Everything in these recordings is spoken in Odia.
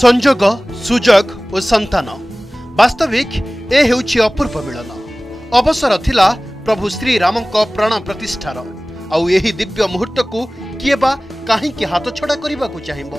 ସଂଯୋଗ ସୁଯୋଗ ଓ ସନ୍ତାନ। ବାସ୍ତବିକ ଏ ହେଉଛି ଅପୂର୍ବ ମିଳନ। ଅବସର ଥିଲା ପ୍ରଭୁ ଶ୍ରୀରାମଙ୍କ ପ୍ରାଣ ପ୍ରତିଷ୍ଠାର। ଆଉ ଏହି ଦିବ୍ୟ ମୁହୂର୍ତ୍ତକୁ କିଏ ବା କାହିଁକି ହାତଛଡ଼ା କରିବାକୁ ଚାହିଁବ?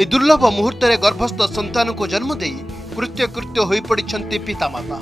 ଏ ଦୁର୍ଲଭ ମୁହୂର୍ତ୍ତରେ ଗର୍ଭସ୍ଥ ସନ୍ତାନକୁ ଜନ୍ମ ଦେଇ କୃତ୍ୟକୃତ୍ୟ ହୋଇପଡ଼ିଛନ୍ତି ପିତାମାତା।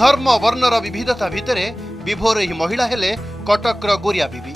ଧର୍ମ ବର୍ଣ୍ଣର ବିବିଧତା ଭିତରେ ବିଭୋର ଏହି ମହିଳା ହେଲେ କଟକର ଗୋରିଆ ବିବି।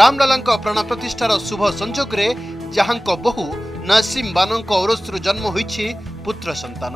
ରାମଲାଲାଙ୍କ ପ୍ରାଣ ପ୍ରତିଷ୍ଠାର ଶୁଭ ସଂଯୋଗରେ ଯାହାଙ୍କ ବୋହୂ ନାସିମ ବାନଙ୍କ ଔରସରୁ ଜନ୍ମ ହୋଇଛି ପୁତ୍ର ସନ୍ତାନ।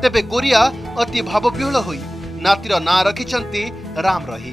ତେବେ ଗୋରିଆ ଅତି ଭାବବିହ୍ୱଳ ହୋଇ ନାତିର ନାଁ ରଖିଛନ୍ତି ରାମ ରହି।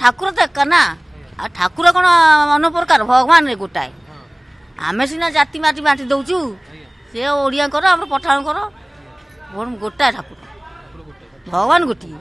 ଠାକୁର ତ ଏକା ନା ଆଉ ଠାକୁର କ'ଣ ଅନ୍ୟ ପ୍ରକାର ଭଗବାନରେ ଗୋଟାଏ। ଆମେ ସିନା ଜାତି ମାଟି ବାଣ୍ଟି ଦେଉଛୁ ସେ ଓଡ଼ିଆଙ୍କର ଆମର ପଠାଣଙ୍କର ଭଗବାନ ଗୋଟାଏ ଠାକୁର। ଭଗବାନ ଗୋଟିଏ।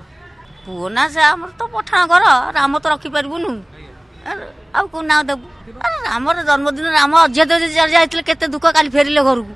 ପୁଅ ନା ସେ ଆମର ତ ପଠାଣଙ୍କର ରାମ ତ ରଖିପାରିବୁନୁ। ଆଉ କେଉଁ ନାଁ ଦେବୁ? ଆରେ ରାମର ଜନ୍ମଦିନ ରାମ ଅଝିଆ ଦେଇ ଯାଇଥିଲେ କେତେ ଦୁଃଖ କାଲି ଫେରିଲେ ଘରକୁ।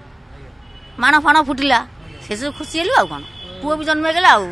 ମାଣ ଫାଣ ଫୁଟିଲା। ସେସବୁ ଖୁସି ହେଲୁ ଆଉ କ'ଣ? ପୁଅ ବି ଜନ୍ମ ହେଇଗଲା ଆଉ।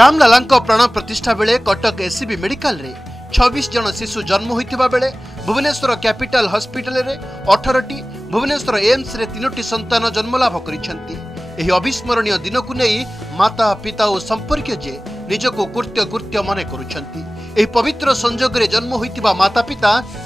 ରାମଲାଲାଙ୍କ ପ୍ରାଣ ପ୍ରତିଷ୍ଠା ବେଳେ କଟକ ଏସ୍ସିବି ମେଡିକାଲରେ ଛବିଶ ଜଣ ଶିଶୁ ଜନ୍ମ ହୋଇଥିବା ବେଳେ ଭୁବନେଶ୍ୱର କ୍ୟାପିଟାଲ ହସ୍ପିଟାଲରେ ଅଠରଟି ଭୁବନେଶ୍ୱର ଏମ୍ସରେ ତିନୋଟି ସନ୍ତାନ ଜନ୍ମଲାଭ କରିଛନ୍ତି। ଏହି ଅବିସ୍ମରଣୀୟ ଦିନକୁ ନେଇ ମାତା ପିତା ଓ ସମ୍ପର୍କୀୟ ଯେ ନିଜକୁ କୃତ୍ୟ କୃତ୍ୟ ମନେ କରୁଛନ୍ତି। ଏହି ପବିତ୍ର ସଂଯୋଗରେ ଜନ୍ମ ହୋଇଥିବା ମାତା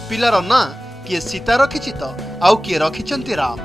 ପିଲାର ନାଁ କିଏ ସୀତା ରଖିଛି ତ ଆଉ କିଏ ରଖିଛନ୍ତି ରାମ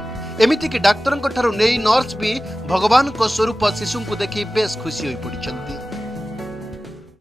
ଏମିତିକି ଡାକ୍ତରଙ୍କ ନେଇ ନର୍ସ ବି ଭଗବାନଙ୍କ ସ୍ୱରୂପ ଶିଶୁଙ୍କୁ ଦେଖି ବେଶ୍ ଖୁସି ହୋଇପଡ଼ିଛନ୍ତି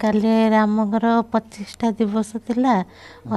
କାଲି ରାମଙ୍କର ପ୍ରତିଷ୍ଠା ଦିବସ ଥିଲା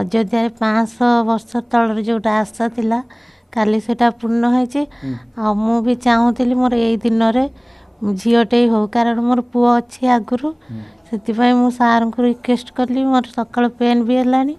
ଅଯୋଧ୍ୟାରେ ପାଞ୍ଚଶହ ବର୍ଷ ତଳର ଯେଉଁଟା ଆଶା ଥିଲା କାଲି ସେଇଟା ପୂର୍ଣ୍ଣ ହେଇଛି ଆଉ ମୁଁ ବି ଚାହୁଁଥିଲି ମୋର ଏଇ ଦିନରେ ଝିଅଟେ ହଉ କାରଣ ମୋର ପୁଅ ଅଛି ଆଗରୁ। ସେଥିପାଇଁ ମୁଁ ସାର୍ଙ୍କୁ ରିକ୍ୱେଷ୍ଟ କଲି ମୋର ସକାଳୁ ପେନ୍ ବି ହେଲାଣି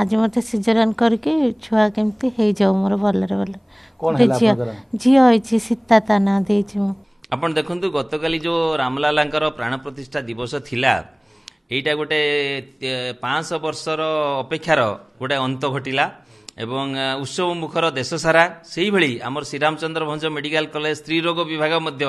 ଆଜି ମୋତେ ସିଜରାନ୍ କରିକି ଛୁଆ କେମିତି ହେଇଯାଉ ମୋର ଭଲରେ ଗୋଟେ ଝିଅ ଝିଅ ହେଇଛି ସୀତା ତା ନାଁ ଦେଇଛି ମୁଁ। ଆପଣ ଦେଖନ୍ତୁ ଗତକାଲି ଯେଉଁ ରାମଲାଲାଙ୍କର ପ୍ରାଣ ପ୍ରତିଷ୍ଠା ଦିବସ ଥିଲା ଏଇଟା ଗୋଟେ ପାଞ୍ଚଶହ ବର୍ଷର ଅପେକ୍ଷାର ଗୋଟେ ଅନ୍ତ ଘଟିଲା ଏବଂ ଉତ୍ସବ ମୁଖର ଦେଶ ସାରା ସେଇଭଳି ଆମର ଶ୍ରୀରାମଚନ୍ଦ୍ର ଭଞ୍ଜ ମେଡିକାଲ କଲେଜ ସ୍ତ୍ରୀ ରୋଗ ବିଭାଗ ମଧ୍ୟ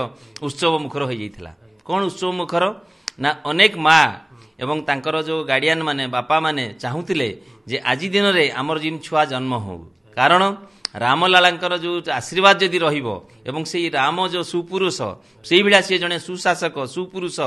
ଉତ୍ସବ ମୁଖର ହୋଇଯାଇଥିଲା। କ'ଣ ଉତ୍ସବ ମୁଖର? ନା ଅନେକ ମା ଏବଂ ତାଙ୍କର ଯେଉଁ ଗାର୍ଡ଼ିଆନ୍ ମାନେ ବାପାମାନେ ଚାହୁଁଥିଲେ ଯେ ଆଜି ଦିନରେ ଆମର ଯେମିତି ଛୁଆ ଜନ୍ମ ହେଉ। କାରଣ ରାମଲାଲାଙ୍କର ଯେଉଁ ଆଶୀର୍ବାଦ ଯଦି ରହିବ ଏବଂ ସେଇ ରାମ ଯେଉଁ ସୁପୁରୁଷ ସେଇଭଳିଆ ସିଏ ଜଣେ ସୁଶାସକ ସୁପୁରୁଷ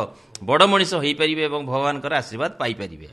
ବଡ଼ ମଣିଷ ହୋଇପାରିବେ ଏବଂ ଭଗବାନଙ୍କର ଆଶୀର୍ବାଦ ପାଇପାରିବେ।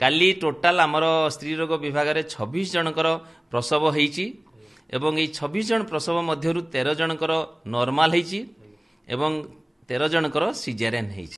କାଲି ଟୋଟାଲ ଆମର ସ୍ତ୍ରୀ ରୋଗ ବିଭାଗରେ ଛବିଶ ଜଣଙ୍କର ପ୍ରସବ ହେଇଛି ଏବଂ ଏଇ ଛବିଶ ଜଣ ପ୍ରସବ ମଧ୍ୟରୁ ତେର ଜଣଙ୍କର ନର୍ମାଲ ହେଇଛି ଏବଂ ତେର ଜଣଙ୍କର ସିଜେରିଆନ୍ ହେଇଛି।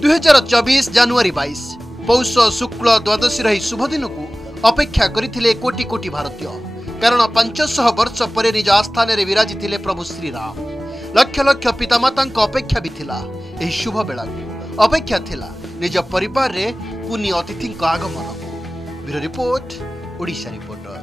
ଦୁଇହଜାର ଚବିଶ ଜାନୁଆରୀ ବାଇଶ ପୌଷ ଶୁକ୍ଳ ଦ୍ୱାଦଶୀର ଏହି ଶୁଭ ଦିନକୁ ଅପେକ୍ଷା କରିଥିଲେ କୋଟି କୋଟି ଭାରତୀୟ। କାରଣ ପାଞ୍ଚଶହ ବର୍ଷ ପରେ ନିଜ ଆସ୍ଥାନରେ ବିରାଜିଥିଲେ ପ୍ରଭୁ ଶ୍ରୀରାମ। ଲକ୍ଷ ଲକ୍ଷ ପିତାମାତାଙ୍କ ଅପେକ୍ଷା ବି ଥିଲା ଏହି ଶୁଭ ବେଳାକୁ। ଅପେକ୍ଷା ଥିଲା ନିଜ ପରିବାରରେ କୁନି ଅତିଥିଙ୍କ ଆଗମନକୁ। Bureau report Odisha reporter.